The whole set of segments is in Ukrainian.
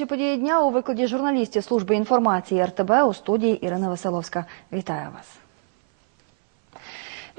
Найважливіші події дня у викладі журналістів служби інформації РТБ у студії Ірина Веселовська. Вітаю вас.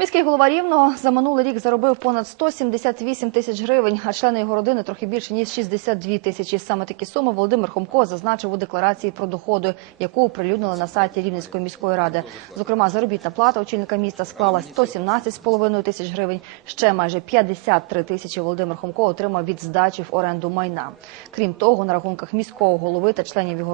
Міський голова Рівного за минулий рік заробив понад 178 тисяч гривень, а члени його родини трохи більше ніж 62 тисячі. Саме такі суми Володимир Хомко зазначив у декларації про доходи, яку оприлюднили на сайті Рівненської міської ради. Зокрема, заробітна плата очільника міста склала 117,5 тисяч гривень. Ще майже 53 тисячі Володимир Хомко отримав від здачі в оренду майна. Крім того, на рахунках міського голови та членів його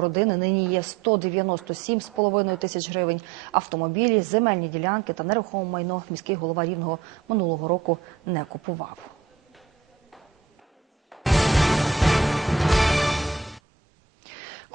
родини нині є 197,5 тисяч гривень. Автомобілі, земельні ділянки та нерухоме майно міський голова Рівного минулого року не купував.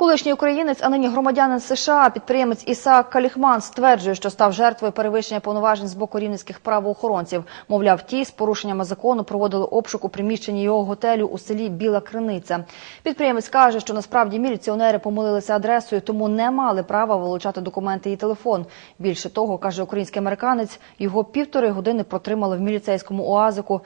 Колишній українець, а нині громадянин США, підприємець Ісаак Каліхман стверджує, що став жертвою перевищення повноважень з боку рівненських правоохоронців. Мовляв, ті з порушеннями закону проводили обшук у приміщенні його готелю у селі Біла Криниця. Підприємець каже, що насправді міліціонери помилилися адресою, тому не мали права вилучати документи і телефон. Більше того, каже український американець, його півтори години протримали в міліцейському оазику,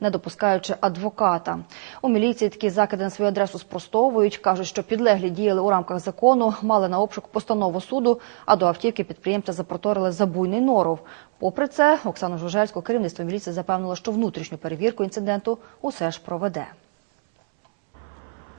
не допускаючи адвоката. У міліції такі закиди на свою адресу спростовують. кажуть, що підлеглі діяли у рамках закону, мали на обшук постанову суду, а до автівки підприємця запроторили забуйний норов. Попри це, Оксану Жужельську керівництво міліції запевнило, що внутрішню перевірку інциденту усе ж проведе.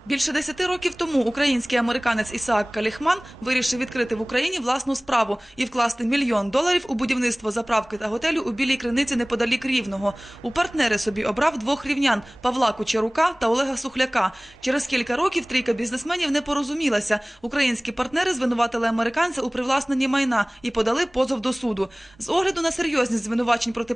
Більше десяти років тому український американець Ісаак Каліхман вирішив відкрити в Україні власну справу і вкласти мільйон доларів у будівництво заправки та готелю у Білій Криниці неподалік Рівного. У партнери собі обрав двох рівнян – Павла Кучерука та Олега Сухляка. Через кілька років трійка бізнесменів не порозумілася. Українські партнери звинуватили американця у привласненні майна і подали позов до суду. З огляду на серйозність звинувачень проти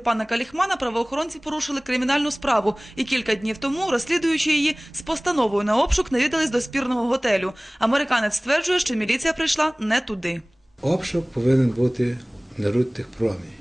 пана Каліхмана правоохоронці порушили кримінальну справу і кілька днів тому, розслідуючи її, з постановою на обшук навідались до спірного готелю. Американець стверджує, що міліція прийшла не туди. Обшук повинен бути на Руттехпромі.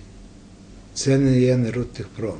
Це не є на Руттехпром.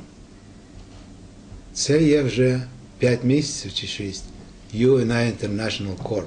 Це є вже 5 місяців чи 6 UNI International Corp.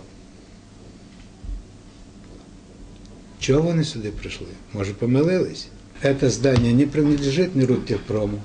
Чого вони сюди прийшли? Може, помилились? Это здание не принадлежит не Руттехпрому,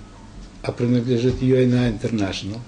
а принадлежит UNI International.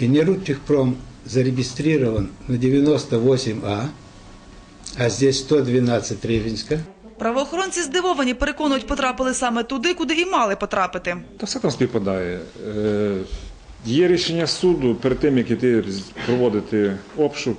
И не Руттехпром зарегистрирован на 98А, а здесь 112 Рівенська. Правоохоронці здивовані, переконують, потрапили саме туди, куди і мали потрапити. Та все там співпадає. Е, Є рішення суду перед тим, як іти проводити обшук.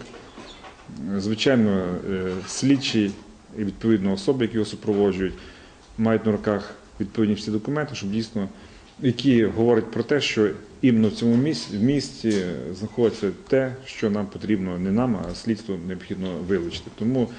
Звичайно, е, слідчі і відповідно особи, які його супроводжують, мають на руках відповідні всі документи, щоб дійсно, які говорять про те, що іменно в цьому місці, в знаходиться те, що нам потрібно не нам, а слідству необхідно вилучити. Тому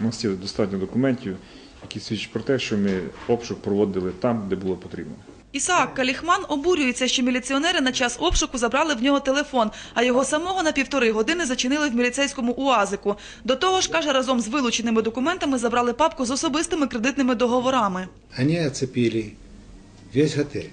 у нас є достатньо документів, які свідчать про те, що ми обшук проводили там, де було потрібно. Ісаак Каліхман обурюється, що міліціонери на час обшуку забрали в нього телефон, а його самого на півтори години зачинили в міліцейському уазику. До того ж, каже, разом з вилученими документами забрали папку з особистими кредитними договорами. Они оцепили весь готель.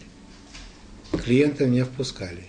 Клиентов не впускали.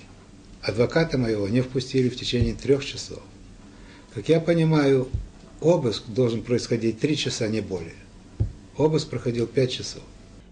Адвоката моего не впустили в течение трех часов. Как я понимаю, обыск должен происходить три часа, не более. Обыск проходил пять часов.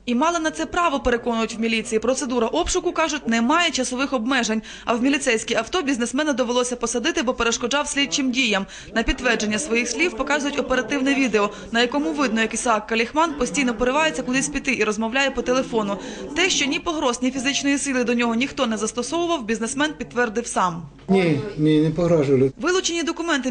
І мали на це право, переконують в міліції. Процедура обшуку, кажуть, не має часових обмежень. А в міліцейське авто бізнесмена довелося посадити, бо перешкоджав слідчим діям. На підтвердження своїх слів показують оперативне відео, на якому видно, як Ісаак Каліхман постійно поривається кудись піти і розмовляє по телефону. Те, що ні погроз, ні фізичної сили до нього ніхто не застосовував, бізнесмен підтвердив сам. Ні, ні, не погрожували. Вилучені документи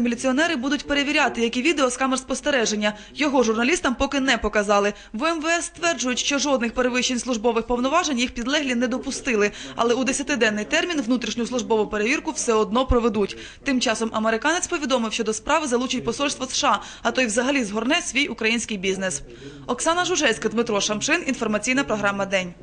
міліціонери будуть перевіряти, як і відео з камер спостереження. Його журналістам поки не показали. В МВС стверджують, що жодних перевищень службових повноважень їх підлеглі не допустили. Але у десятиденний термін внутрішню службову перевірку все одно проведуть. Тим часом американець повідомив, що до справи залучить посольство США, а то й взагалі згорне свій український бізнес. Оксана Жужецька, Дмитро Шамшин. Інформаційна програма День.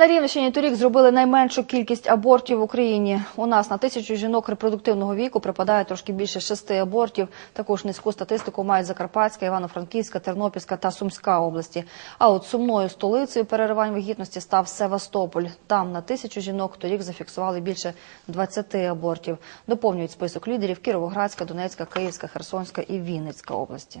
На Рівненщині торік зробили найменшу кількість абортів в Україні. У нас на тисячу жінок репродуктивного віку припадає трошки більше шести абортів. Також низьку статистику мають Закарпатська, Івано-Франківська, Тернопільська та Сумська області. А от сумною столицею переривань вагітності став Севастополь. Там на тисячу жінок торік зафіксували більше 20 абортів. Доповнюють список лідерів Кіровоградська, Донецька, Київська, Херсонська і Вінницька області.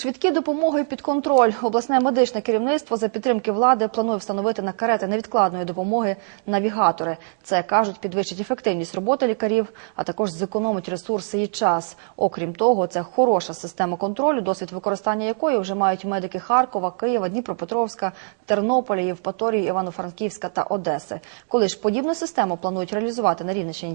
Швидкі допомоги під контроль. Обласне медичне керівництво за підтримки влади планує встановити на карети невідкладної допомоги навігатори. Це кажуть, підвищить ефективність роботи лікарів, а також зекономить ресурси і час. Окрім того, це хороша система контролю, досвід використання якої вже мають медики Харкова, Києва, Дніпропетровська, Тернополя, Євпаторії, Івано-Франківська та Одеси. Коли ж подібну систему планують реалізувати на Рівненщині,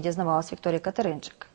дізнавалась Вікторія Катеринчик.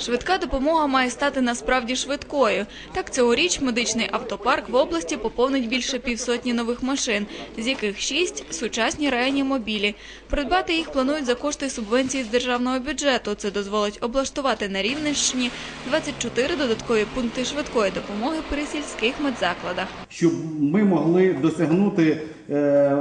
Швидка допомога має стати насправді швидкою. Так, цьогоріч медичний автопарк в області поповнить більше півсотні нових машин, з яких шість – сучасні реанімобілі. Придбати їх планують за кошти субвенції з державного бюджету. Це дозволить облаштувати на Рівненщині 24 додаткові пункти швидкої допомоги при сільських медзакладах. щоб ми могли досягнути е,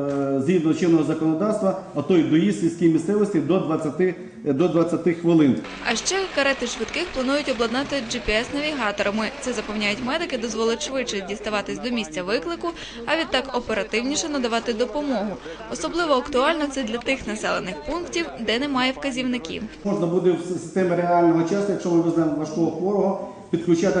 згідно чинного законодавства, а то й доїзд сільській місцевості до 20, до 20 хвилин. А ще карети швидких планують обладнати GPS-навігаторами. Це запевняють медики, дозволить швидше діставатись до місця виклику, а відтак оперативніше надавати допомогу. Особливо актуально це для тих населених пунктів, де немає вказівників. Можна буде в системі реального часу, якщо ми веземо важкого хворого, підключати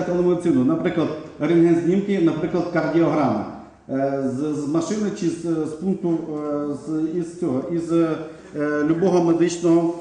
телемедицину. Наприклад, рентген-знімки, наприклад, кардіограма. Е, З, з машини чи з, з пункту е, з, із цього, із е, любого медичного,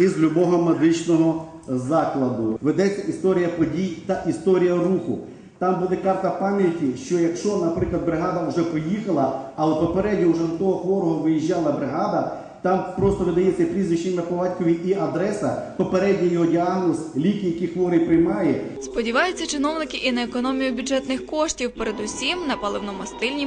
із любого медичного закладу. Ведеться історія подій та історія руху. Там буде карта пам'яті, що якщо, наприклад, бригада вже поїхала, а от попередньо вже до того хворого виїжджала бригада, там просто видається прізвище ім'я по батькові і адреса, попередній його діагноз, ліки, які хворий приймає, Сподіваються чиновники і на економію бюджетних коштів, передусім на паливно-мастильні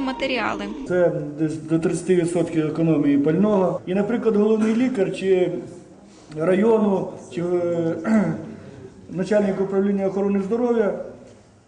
матеріали. Це десь до 30% економії пального. І, наприклад, головний лікар чи району, чи е, начальник управління охорони здоров'я,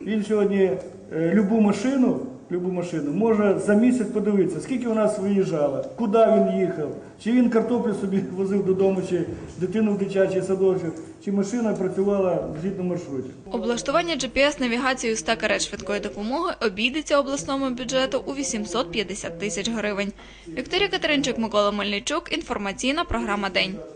він сьогодні е, любу машину, любу машину може за місяць подивитися, скільки у нас виїжджало, куди він їхав, чи він картоплю собі возив додому, чи дитину в дитячий садочок, чи машина працювала згідно маршрутів. Облаштування GPS-навігацією 100 карет швидкої допомоги обійдеться обласному бюджету у 850 тисяч гривень. Вікторія Катеринчук, Микола Мельничук. Інформаційна програма «День».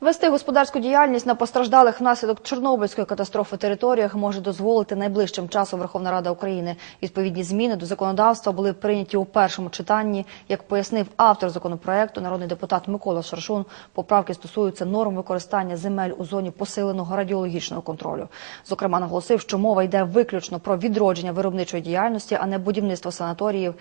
Вести господарську діяльність на постраждалих внаслідок Чорнобильської катастрофи територіях може дозволити найближчим часом Верховна Рада України. Відповідні зміни до законодавства були прийняті у першому читанні. Як пояснив автор законопроекту, народний депутат Микола Шаршун, поправки стосуються норм використання земель у зоні посиленого радіологічного контролю. Зокрема, наголосив, що мова йде виключно про відродження виробничої діяльності, а не будівництво санаторіїв,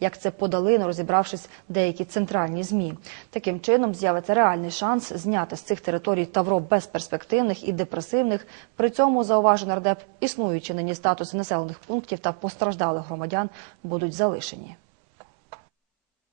як це подали, розібравшись деякі центральні змі. Таким чином з'явиться реальний шанс зняти з цих територій тавро безперспективних і депресивних. При цьому зауважив нардеп, існуючі нині статуси населених пунктів та постраждалих громадян будуть залишені.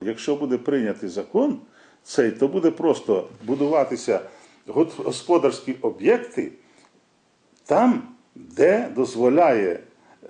Якщо буде прийнятий закон, цей, то буде просто будуватися господарські об'єкти там, де дозволяє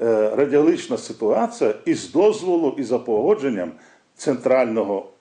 е, радіологічна ситуація із дозволу і за погодженням центрального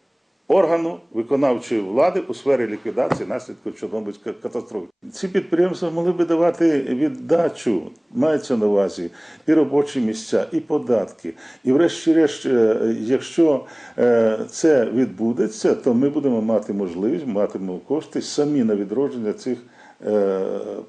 органу виконавчої влади у сфері ліквідації наслідків Чорнобильської катастрофи. Ці підприємства могли би давати віддачу, мається на увазі і робочі місця, і податки. І врешті-решт, е, якщо е, це відбудеться, то ми будемо мати можливість, матимемо кошти самі на відродження цих е,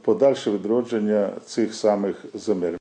подальше відродження цих самих земель.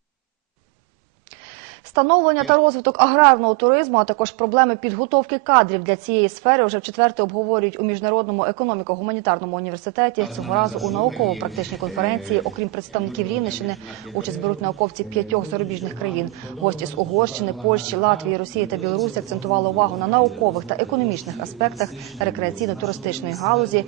Становлення та розвиток аграрного туризму, а також проблеми підготовки кадрів для цієї сфери вже вчетверте обговорюють у міжнародному економіко-гуманітарному університеті. Цього разу у науково-практичній конференції, окрім представників Рівненщини, участь беруть науковці п'ятьох зарубіжних країн. Гості з Угорщини, Польщі, Латвії, Росії та Білорусі акцентували увагу на наукових та економічних аспектах рекреаційно-туристичної галузі.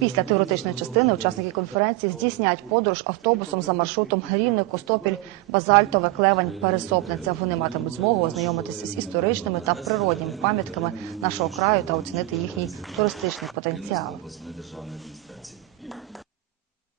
Після теоретичної частини учасники конференції здійснять подорож автобусом за маршрутом Рівне, Костопіль, Базальтове, Клевань, Пересопниця. Вони матимуть змогу ознайомитися з історичними та природніми пам'ятками нашого краю та оцінити їхній туристичний потенціал.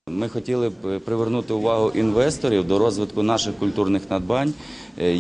Ми хотіли б привернути увагу інвесторів до розвитку наших культурних надбань, е,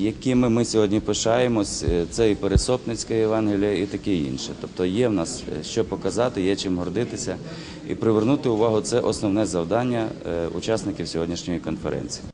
якими ми сьогодні пишаємось. Е, Це і Пересопницьке Євангеліє, і таке інше. Тобто є в нас е, що показати, є чим гордитися, і привернути увагу це основне завдання е, учасників сьогоднішньої конференції.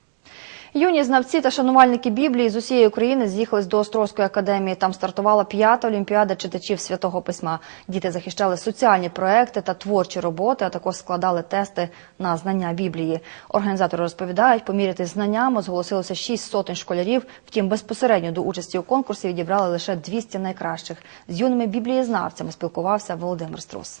Юні знавці та шанувальники Біблії з усієї України з'їхались до Острозької академії. Там стартувала п'ята олімпіада читачів святого письма. Діти захищали соціальні проекти та творчі роботи, а також складали тести на знання Біблії. Організатори розповідають, поміряти знаннями зголосилося шість сотень школярів. Втім, безпосередньо до участі у конкурсі відібрали лише 200 найкращих. З юними біблієзнавцями спілкувався Володимир Струс.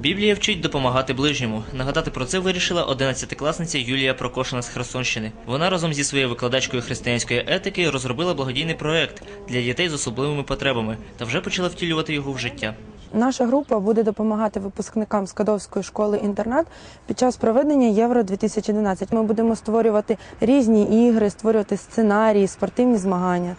Біблія вчить допомагати ближньому. Нагадати про це вирішила 11-класниця Юлія Прокошина з Херсонщини. Вона разом зі своєю викладачкою християнської етики розробила благодійний проект для дітей з особливими потребами та вже почала втілювати його в життя. Наша група буде допомагати випускникам Скадовської школи інтернат під час проведення Євро 2012 Ми будемо створювати різні ігри, створювати сценарії, спортивні змагання,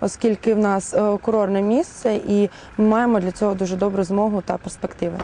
оскільки в нас е, курорне місце, і ми маємо для цього дуже добру змогу та перспективи.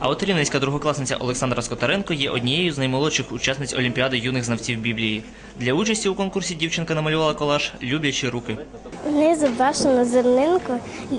А от рівненська другокласниця Олександра Скотаренко є однією з наймолодших учасниць Олімпіади юних знавців Біблії. Для участі у конкурсі дівчинка намалювала колаж Люблячі руки. В неї зображено зернинку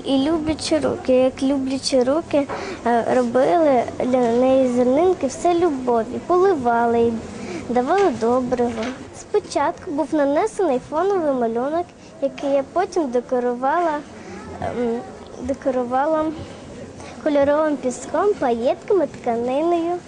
і люблячі руки. Як люблячі руки е, робили для неї зернинки все любові, поливали її, давали доброго. Спочатку був нанесений фоновий малюнок, який я потім декорувала, ем, декорувала кольоровим піском, паєтками, тканиною.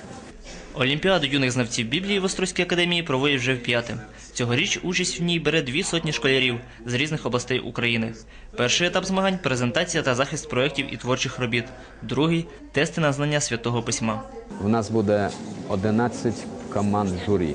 Олімпіаду юних знавців Біблії в Острозькій академії проводять вже вп'яте. Цьогоріч участь в ній бере дві сотні школярів з різних областей України. Перший етап змагань презентація та захист проєктів і творчих робіт. Другий тести на знання святого письма. У нас буде 11 команд журі.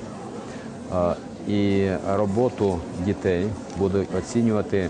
Е, І роботу дітей будуть оцінювати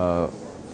е,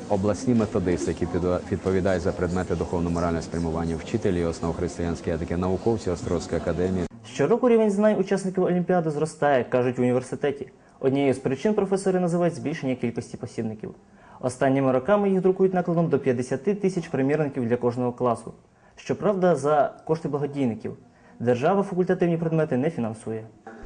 обласні методисти, які відповідають за предмети духовно-морального спрямування, вчителі основ християнської етики, науковці Острозької академії. Щороку рівень знань учасників Олімпіади зростає, кажуть в університеті. Однією з причин професори називають збільшення кількості посібників. Останніми роками їх друкують накладом до 50 тисяч примірників для кожного класу. Щоправда, за кошти благодійників. Держава факультативні предмети не фінансує.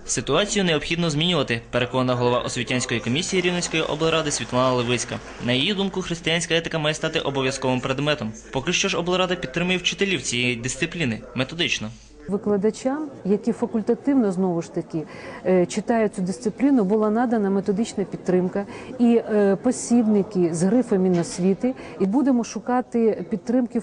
Ситуацію необхідно змінювати, переконана голова освітянської комісії Рівненської облради Світлана Левицька. На її думку, християнська етика має стати обов'язковим предметом. Поки що ж облрада підтримує вчителів цієї дисципліни методично. Викладачам, які факультативно знову ж таки е, читають цю дисципліну, була надана методична підтримка і е, посібники з грифом Міносвіти. І будемо шукати підтримки в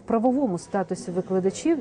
правовому статусі викладачів.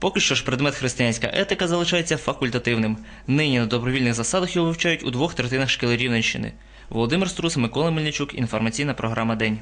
Поки що ж предмет християнська етика залишається факультативним. Нині на добровільних засадах його вивчають у двох третинах шкіл Рівненщини. Володимир Струс, Микола Мельничук. Інформаційна програма День.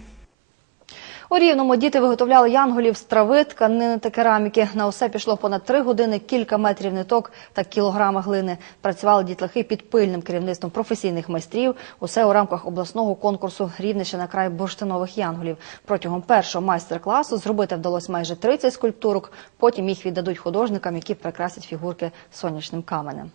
У Рівному діти виготовляли янголів з трави, тканини та кераміки. На усе пішло понад три години, кілька метрів ниток та кілограми глини. Працювали дітлахи під пильним керівництвом професійних майстрів. Усе у рамках обласного конкурсу «Рівненщина край бурштинових янголів. Протягом першого майстер-класу зробити вдалося майже 30 скульптурок. Потім їх віддадуть художникам, які прикрасять фігурки сонячним каменем.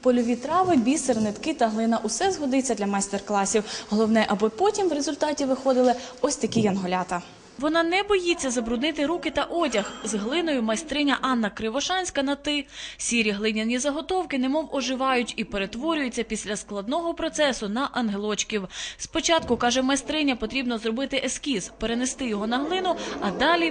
Польові трави, бісер, нитки та глина – усе згодиться для майстер-класів. Головне, аби потім в результаті виходили ось такі янголята. Вона не боїться забруднити руки та одяг. З глиною майстриня Анна Кривошанська на «ти». Сірі глиняні заготовки немов оживають і перетворюються після складного процесу на ангелочків. Спочатку, каже майстриня, потрібно зробити ескіз, перенести його на глину, а далі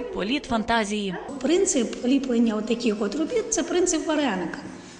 політ фантазії. Принцип ліплення от таких от робіт це принцип вареника.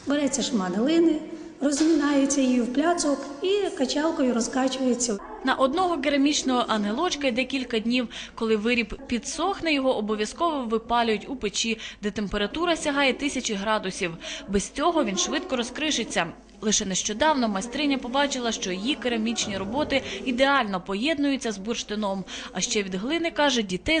Береться шмат глини, розмінається її в пляцок і качалкою розкачується. На одного керамічного ангелочка йде кілька днів. Коли виріб підсохне, його обов'язково випалюють у печі, де температура сягає тисячі градусів. Без цього він швидко розкришиться. Лише нещодавно майстриня побачила, що її керамічні роботи ідеально поєднуються з бурштином. А ще від глини, каже, дітей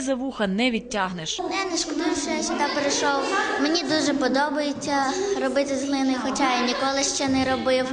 за вуха не відтягнеш. Я не шкодую, що я сюди прийшов. Мені дуже подобається робити з глини, хоча я ніколи ще не робив.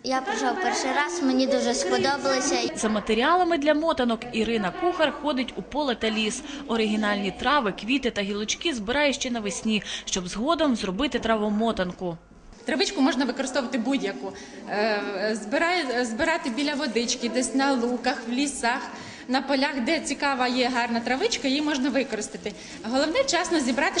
Я прийшов перший раз, мені дуже сподобалося. За матеріалами для мотанок Ірина Кухар ходить у поле та ліс. Оригінальні трави, квіти та гілочки збирає ще навесні, щоб згодом зробити травомотанку. Травичку можна використовувати будь-яку. Е, збирає- збирати біля водички, десь на луках, в лісах, на полях, де цікава є гарна травичка, її можна використати. Головне вчасно зібрати,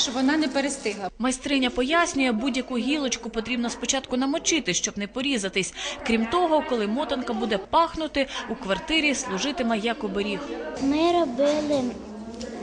щоб вона не перестигла. Майстриня пояснює, будь-яку гілочку потрібно спочатку намочити, щоб не порізатись. Крім того, коли мотанка буде пахнути, у квартирі служитиме як оберіг. Ми робили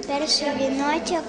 перший віночок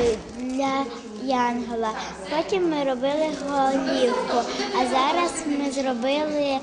е, для янгола. Потім ми робили голівку, а зараз ми зробили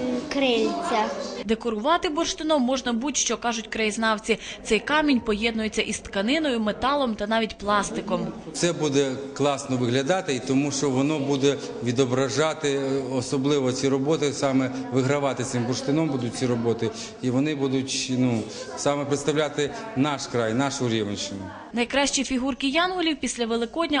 крильця. Декорувати бурштином можна будь-що, кажуть краєзнавці. Цей камінь поєднується із тканиною, металом та навіть пластиком. Це буде класно виглядати, і тому що воно буде відображати е, особливо ці роботи, саме вигравати цим бурштином будуть ці роботи, і вони будуть ну саме представляти наш край, нашу рівенщину. Найкращі фігурки янголів після Великодня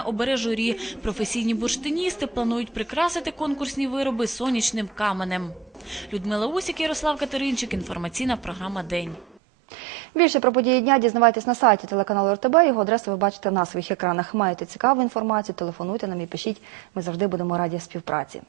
обере журі. Професійні бурштиністи планують прикрасити конкурсні вироби сонячним каменем. Людмила Усік, Ярослав Катеринчик. Інформаційна програма День. Більше про події дня дізнавайтесь на сайті телеканалу РТБ. Його адресу ви бачите на своїх екранах. Маєте цікаву інформацію, телефонуйте нам і пишіть. Ми завжди будемо раді співпраці.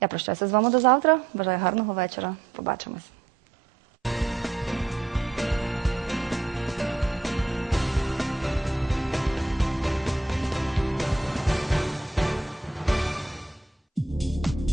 Я прощаюся з вами до завтра. Бажаю гарного вечора. Побачимось.